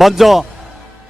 먼저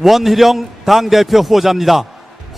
원희룡 당대표 후보자입니다.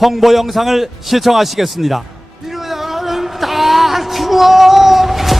홍보 영상을 시청하시겠습니다. 이러다가는 다 죽어!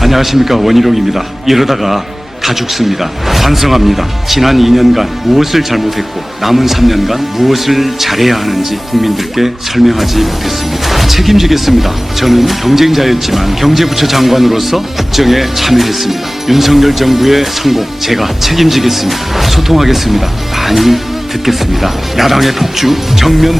안녕하십니까 원희룡입니다. 이러다가 다 죽습니다. 반성합니다. 지난 2년간 무엇을 잘못했고 남은 3년간 무엇을 잘해야 하는지 국민들께 설명하지 못했습니다. 책임지겠습니다. 저는 경쟁자였지만 경제부처 장관으로서 국정에 참여했습니다. 윤석열 정부의 성공 제가 책임지겠습니다. 소통하겠습니다. 많이 듣겠습니다. 야당의 폭주 정면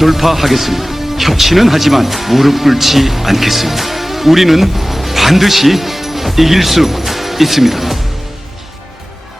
돌파하겠습니다. 협치는 하지만 무릎 꿇지 않겠습니다. 우리는 반드시 이길 수 있습니다.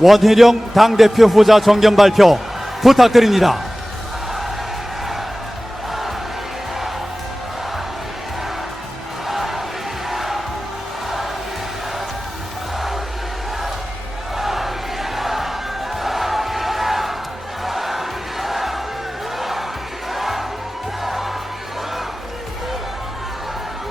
원희룡 당대표 후보자 정견 발표 부탁드립니다.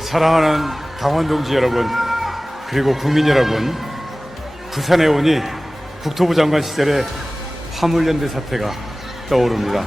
사랑하는 당원 동지 여러분, 그리고 국민 여러분, 부산에 오니 국토부 장관 시절의 화물연대 사태가 떠오릅니다.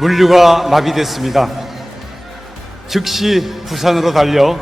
물류가 마비됐습니다. 즉시 부산으로 달려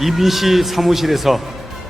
이민시 사무실에서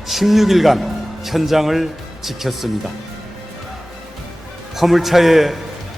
16일간 현장을 지켰습니다. 화물차에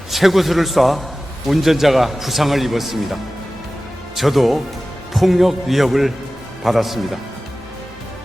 쇠구슬을 쏴 운전자가 부상을 입었습니다. 저도 폭력 위협을 받았습니다.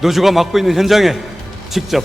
노조가 맡고 있는 현장에 직접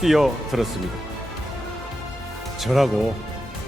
뛰어들었습니다. 저라고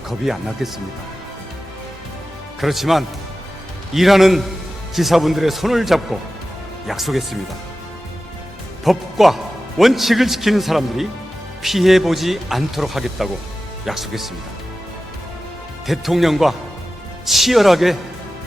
겁이 안 났겠습니까? 그렇지만 일하는 기사분들의 손을 잡고 약속했습니다. 법과 원칙을 지키는 사람들이 피해 보지 않도록 하겠다고 약속했습니다. 대통령과 치열하게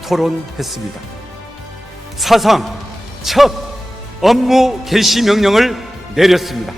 토론했습니다. 사상 첫 업무 개시 명령을 내렸습니다.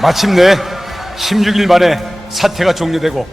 마침내 16일 만에 사태가 종료되고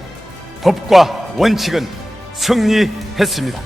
법과 원칙은 승리했습니다.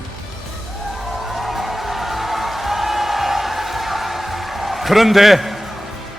그런데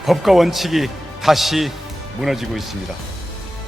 법과 원칙이 다시 무너지고 있습니다.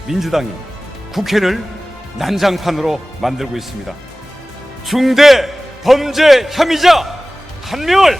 민주당이 국회를 난장판으로 만들고 있습니다. 중대 범죄 혐의자 한 명을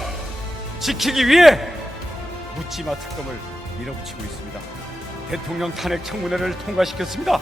지키기 위해 묻지마 특검을 밀어붙이고 있습니다. 대통령 탄핵 청문회를 통과시켰습니다.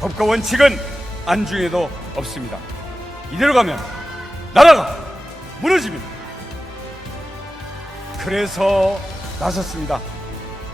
법과 원칙은 안중에도 없습니다. 이대로 가면 나라가 무너집니다. 그래서 나섰습니다.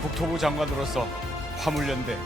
국토부 장관으로서 화물연대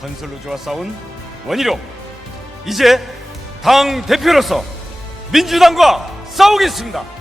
건설노조와 싸운 원희룡 이제 당 대표로서 민주당과 싸우겠습니다.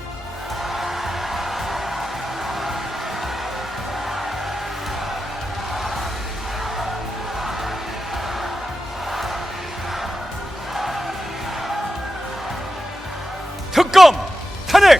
특검 탄핵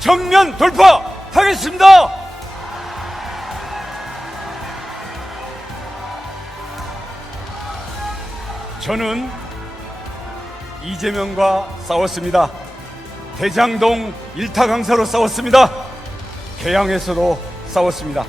정면 돌파하겠습니다. 저는 이재명과 싸웠습니다. 대장동 일타 강사로 싸웠습니다. 개항에서도 싸웠습니다.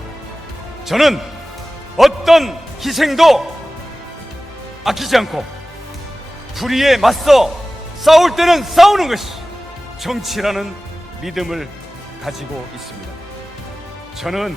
저는 어떤 희생도 아끼지 않고 불의에 맞서 싸울 때는 싸우는 것이 정치라는 믿음을 가지고 있습니다. 저는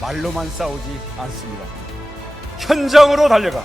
말로만 싸우지 않습니다. 현장으로 달려가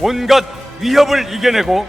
온갖 위협을 이겨내고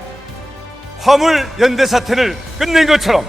화물 연대 사태를 끝낸 것처럼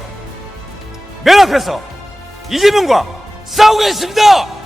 맨 앞에서 이재명과 싸우겠습니다.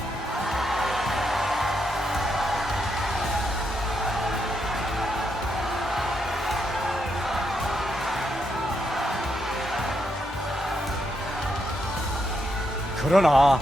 그러나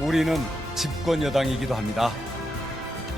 우리는 집권 여당이기도 합니다.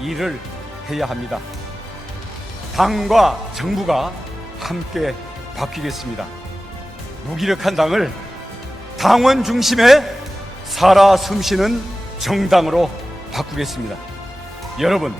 일을 해야 합니다. 당과 정부가 함께 바뀌겠습니다. 무기력한 당을 당원 중심의 살아 숨쉬는 정당으로 바꾸겠습니다. 여러분,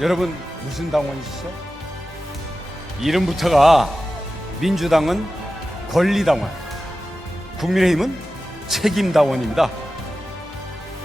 여러분 무슨 당원이시죠? 이름부터가 민주당은 권리당원, 국민의힘은 책임당원입니다.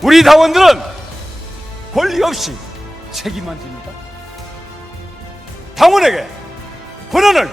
우리 당원들은 권리 없이 책임만 집니다. 당원에게 권한을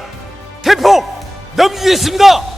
대폭 넘기겠습니다.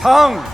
당,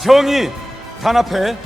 정의, 단합해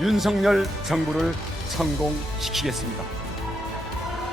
윤석열 정부를 성공시키겠습니다.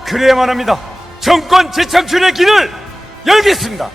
그래야만 합니다. 정권 재창출의 길을 열겠습니다.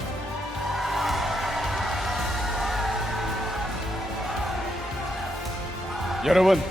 여러분,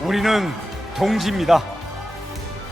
우리는 동지입니다.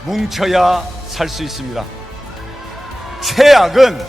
뭉쳐야 살 수 있습니다. 최악은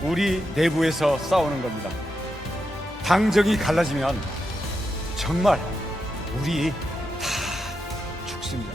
우리 내부에서 싸우는 겁니다. 당정이 갈라지면 정말 우리 다 죽습니다.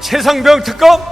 최상병 특검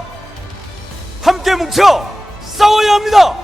함께 뭉쳐 싸워야 합니다.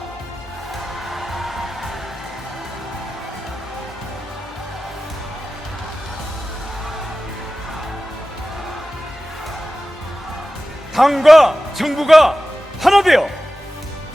당과 정부가 하나 되어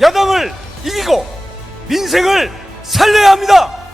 야당을 이기고 민생을 살려야 합니다.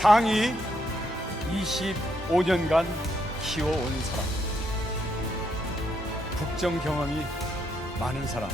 당이 25년간 키워온 사람, 국정 경험이 많은 사람,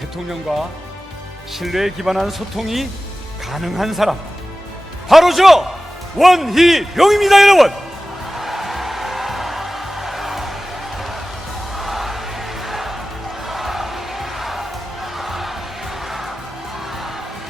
대통령과 신뢰에 기반한 소통이 가능한 사람, 바로 저 원희룡입니다, 여러분.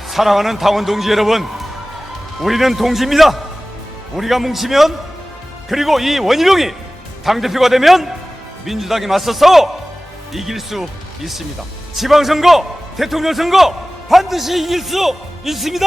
사랑하는 당원 동지 여러분, 우리는 동지입니다. 우리가 뭉치면 그리고 이 원희룡이 당대표가 되면 민주당이 맞서 싸워 이길 수 있습니다. 지방선거, 대통령 선거 반드시 이길 수 있습니다.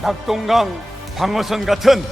낙동강 방어선 같은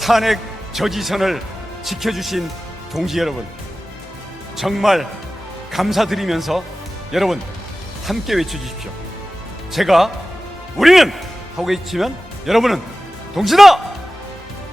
탄핵 저지선을 지켜주신 동지 여러분 정말 감사드리면서 여러분 함께 외쳐주십시오. 제가 우리는 하고 외치면 여러분은 동지다!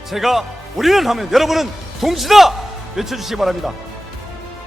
제가 우리는 하면 여러분은 동지다! 외쳐주시기 바랍니다.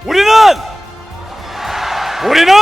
우리는! 우리는!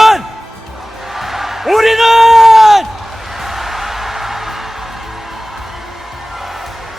우리는!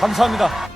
감사합니다.